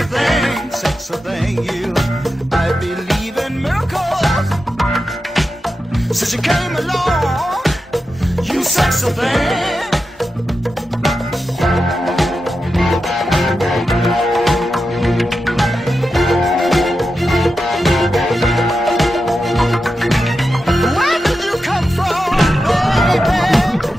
a thing, such a thing, you. I believe in miracles. Since you came along, you sex, a thing.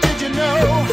did you know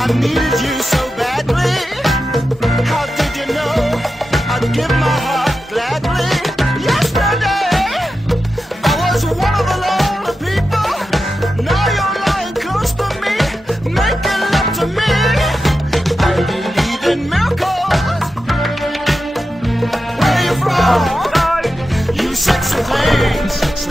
I needed you so badly?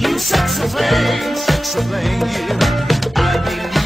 you sex a thing, sex a thing, yeah. I mean,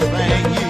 Thank you.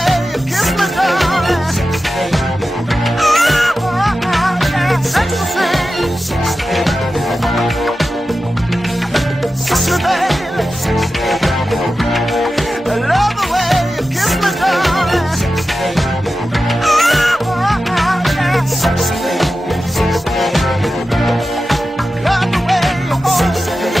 Say